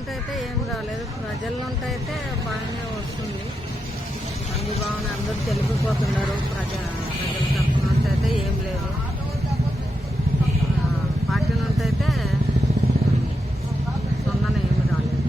నుండి అయితే ఏం రాలేదు. ప్రజల నుండి అయితే బాగానే వస్తుంది. అన్ని బాగున్నాయి అందరూ తెలిపిపోతున్నారు ప్రజ ప్రజల తరఫున నుండి అయితే ఏం లేదు. పార్టీ నుండి అయితే సొందన ఏమి రాలేదు.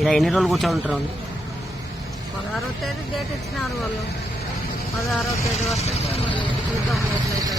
ఇలా ఎన్ని రోజులు కూర్చొని ఉంటారు పదహారో తేదీ డేట్ ఇచ్చినారు వాళ్ళు. పదహారో తేదీ వస్తే చూద్దాం ఎట్లయితే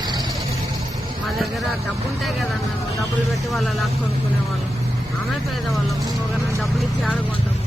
దగ్గర డబ్బు ఉంటాయి మేము డబ్బులు పెట్టి వాళ్ళు లాక్ కొనుక్కునేవాళ్ళం. ఆమె పేదవాళ్ళము ఒకరిని డబ్బులు ఇచ్చి ఆడుకుంటాము.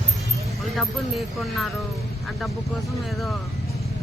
వాళ్ళు డబ్బు కొన్నారు ఆ డబ్బు కోసం ఏదో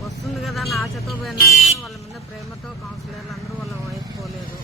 వస్తుంది కదా అని ఆశతో పోయినారు కానీ వాళ్ళ మీద ప్రేమతో కౌన్సిలర్లు అందరూ వాళ్ళ వైపు పోలేదు.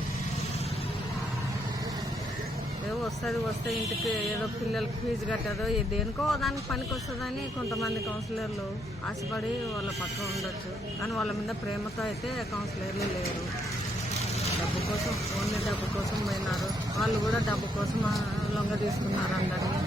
ఏదో వస్తుంది వస్తే ఇంటికి ఏదో పిల్లలకి ఫీజు కట్టదో దేనికో దానికి పనికి వస్తుందని కొంతమంది కౌన్సిలర్లు ఆశపడి వాళ్ళ పక్క ఉండొచ్చు. కానీ వాళ్ళ మీద ప్రేమతో అయితే కౌన్సిలర్లు లేరు. డబ్బు కోసం ఓన్లీ డబ్బు కోసం పోయినారు. వాళ్ళు కూడా డబ్బు కోసం లొంగ తీసుకున్నారు అందరినీ.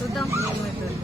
చూద్దాం ఏమవుతుంది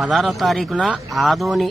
పదహారో తారీఖున ఆదోని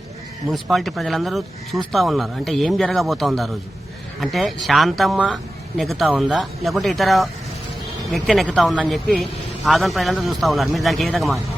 మున్సిపాలిటీ ప్రజలందరూ చూస్తూ ఉన్నారు. అంటే ఏం జరగబోతోంది ఆ రోజు? అంటే శాంతమ్మ నెగ్గుతా ఉందా? లేకుంటే ఇతర వ్యక్తి నెగ్గుతా ఉందా అని చెప్పి ఆదోని ప్రజలందరూ చూస్తూ ఉన్నారు. మీరు దానికి ఏ విధంగా మాట్లాడారు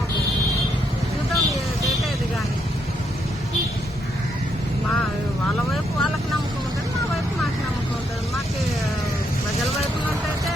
చూద్దాం ఏదైతే ఇది కానీ మా వాళ్ళ వైపు వాళ్ళకి నమ్మకం ఉంటుంది మా వైపు మాకు నమ్మకం ఉంటుంది మాకు ప్రజల వైపు నుండి అయితే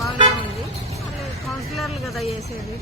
బాగానే ఉంది మరి కౌన్సిలర్లు కదా చేసేది.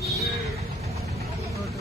ఓటు.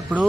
ఇప్పుడు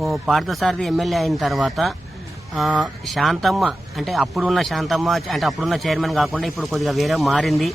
ఓ పార్థసారథి ఎమ్మెల్యే అయిన తర్వాత శాంతమ్మ అంటే అప్పుడున్న శాంతమ్మ అంటే అప్పుడున్న చైర్మన్ కాకుండా ఇప్పుడు కొద్దిగా వేరే మారింది.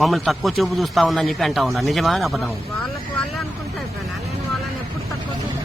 మమ్మల్ని తక్కువ చూపు చూస్తా ఉందని చెప్పి అంటా ఉన్నారు. నిజమా అబద్ధం వాళ్ళకి వాళ్ళే అనుకుంటే అయిపోయినా. నేను వాళ్ళని ఎప్పుడు తక్కువ చూపు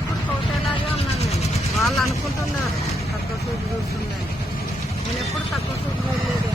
ఎప్పుడు కోటేలాగే ఉన్నాను నేను. వాళ్ళు అనుకుంటున్నారు తక్కువ చూపు చూస్తుందని. నేను ఎప్పుడు తక్కువ చూపు చూడలేదు.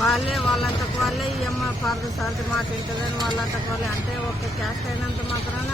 వాళ్ళే వాళ్ళంతకు వాళ్ళే ఈ అమ్మ పార్థసారథి మాట వింటుందని వాళ్ళంతకు వాళ్ళే. అంటే ఒక క్యాస్ట్ అయినంత మాత్రాన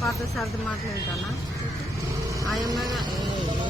పార్దు సార్ది మాట వింటానా? ఆ ఎమ్మెల్యే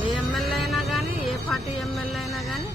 ఏ ఎమ్మెల్యే అయినా కానీ ఏ పార్టీ ఎమ్మెల్యే అయినా కానీ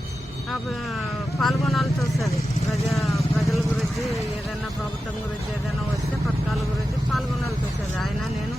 పాల్గొనాల్సి వస్తుంది. ప్రజ ప్రజలు గురించి ఏదైనా ప్రభుత్వం గురించి ఏదైనా వస్తే పథకాల గురించి పాల్గొనాల్సి వస్తుంది ఆయన నేను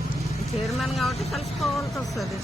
చైర్మన్ కాబట్టి కలిసిపోవాల్సి వస్తుంది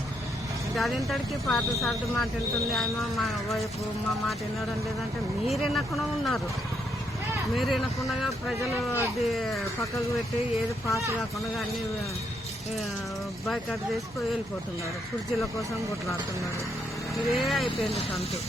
గదింతటికి పార్టీ సార్ది మాట వింటుంది. ఆయన మా వైపు మా మాట వినడం లేదంటే మీరు వినకుండా ఉన్నారు. మీరు వినకుండా ప్రజలు అది పక్కకు పెట్టి ఏది పాస్ కాకుండా అన్ని బైకట్ చేసి వెళ్ళిపోతున్నారు. కుర్చీల కోసం కొట్లాడుతున్నారు. ఇదే అయిపోయింది సంతు.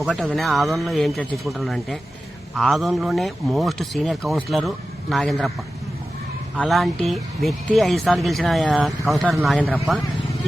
ఒకటి వదిన ఆదోన్లో ఏం చర్చించుకుంటున్నారంటే ఆదోన్లోనే మోస్ట్ సీనియర్ కౌన్సిలర్ నాగేంద్రప్ప. అలాంటి వ్యక్తి ఐదు సార్లు గెలిచిన కౌన్సిలర్ నాగేంద్రప్ప.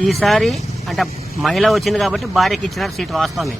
ఈసారి అంటే మహిళ వచ్చింది కాబట్టి భార్యకి ఇచ్చినారు సీట్ వాస్తవమే.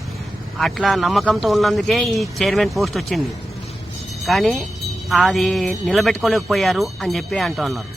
అట్లా నమ్మకంతో ఉన్నందుకే ఈ చైర్మన్ పోస్ట్ వచ్చింది. కానీ అది నిలబెట్టుకోలేకపోయారు అని చెప్పి అంటూ అన్నారు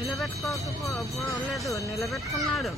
నిలబెట్టుకోకపోలేదు నిలబెట్టుకున్నాడు.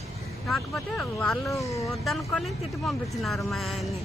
కాకపోతే వాళ్ళు వద్దనుకొని తిట్టి పంపించినారు మా ఆయన్ని.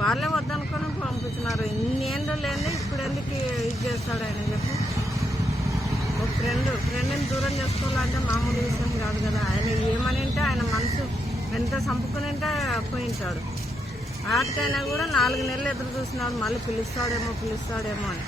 వాళ్ళే వద్దనుకొని పంపించినారు. ఇన్ని ఏండ్లు లేని ఇప్పుడు ఎందుకు ఇది చేస్తాడు ఆయన చెప్పి. ఫ్రెండ్ ఫ్రెండ్ని దూరం చేసుకోవాలంటే మామూలు విషయం కాదు కదా. ఆయన ఏమని ఉంటే ఆయన మనసు ఎంత చంపుకుని ఉంటే పోయింటాడు వాటికైనా కూడా నాలుగు నెలలు ఎదురు చూసినాడు మళ్ళీ పిలుస్తాడేమో పిలుస్తాడేమో అని.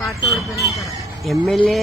పార్టీ ఓడిపోయిన తర్వాత. ఎమ్మెల్యే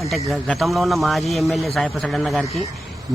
అంటే గతంలో ఉన్న మాజీ ఎమ్మెల్యే సాయిప్రసాద్ అన్న గారికి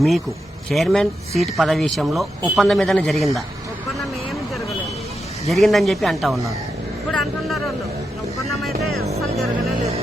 మీకు చైర్మన్ సీట్ పదవి విషయంలో ఒప్పందం ఏదైనా జరిగిందా? ఒప్పందం ఏమి జరగలేదు. జరిగిందని చెప్పి అంటా ఉన్నారు. ఇప్పుడు అంటున్నారు వాళ్ళు. ఒప్పందం అయితే అస్సలు జరగనే లేదు.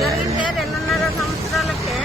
జరిగింటే రెండున్నర సంవత్సరాలకే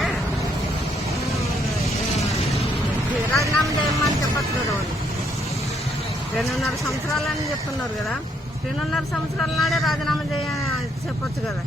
రాజీనామా చేయమని చెప్పట్లేదు కదా వాళ్ళు. రెండున్నర సంవత్సరాలు అని చెప్తున్నారు కదా. రెండున్నర సంవత్సరాల నాడే రాజీనామా చేయ చెప్పొచ్చు కదా.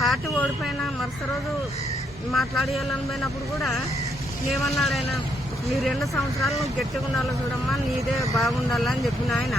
పార్టీ ఓడిపోయినా మరుసటి రోజు మాట్లాడేయాలని పోయినప్పుడు కూడా ఏమన్నాడు ఆయన? నీ రెండు సంవత్సరాలు నువ్వు గట్టిగా ఉండాలి చూడమ్మా నీదే బాగుండాలని చెప్పిన ఆయన.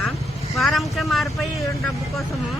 వారంకే మారిపోయి డబ్బు కోసము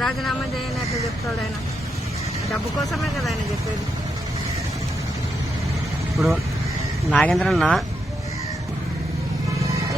రాజీనామా చేయని ఎట్లా చెప్తాడు ఆయన. డబ్బు కోసమే కదా ఆయన చెప్పేది. ఇప్పుడు నాగేంద్రన్న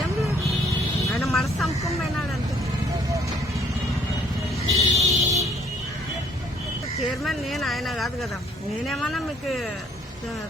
ఏం లేదు. ఆయన మనసు అంతే చైర్మన్ నేను ఆయన కాదు కదా. నేనేమన్నా మీకు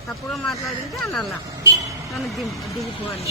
తప్పుగా మాట్లాడింటే అనాలా? నన్ను దిగిపోవాలి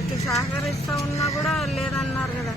ఇటు సహకరిస్తా ఉన్నా కూడా లేదన్నారు కదా.